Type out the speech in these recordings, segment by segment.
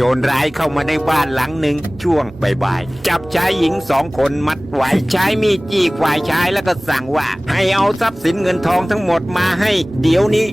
โจรร้ายเข้ามาในบ้านหลังหนึ่งช่วงบ่ายๆจับชายหญิงสองคนมัดไว้ใช้มีดจี้ฝ่ายชายแล้วก็สั่งว่า ให้เอาทรัพย์สินเงินทองทั้งหมดมาให้ เดี๋ยวนี้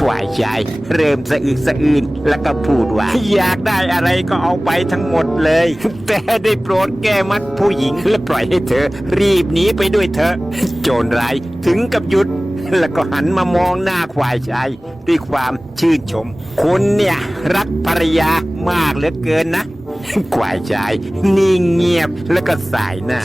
ฝ่ายชายเริ่มสะอึกสะอื้นแล้วก็พูดว่า อยากได้อะไรก็เอาไปทั้งหมดเลย แต่ได้โปรดแก้มัดผู้หญิงและปล่อยให้เธอ รีบหนีไปด้วยเถอะโจรร้ายถึงกับหยุด แล้วก็หันมามองหน้าควายชายด้วยความชื่นชม คุณเนี่ยรักภรรยามากเหลือเกินนะ ควายชายนิ่งเงียบแล้วก็สายหน้า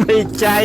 ไม่ใช่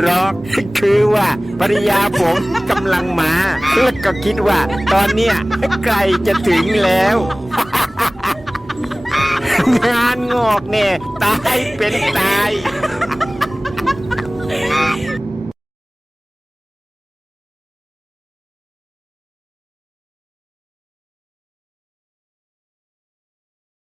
หรอกคือว่าภรรยาผมกำลังมา แล้วก็คิดว่าตอนเนี้ยใกล้จะถึงแล้ว งานงอกเนี่ยตายเป็นตาย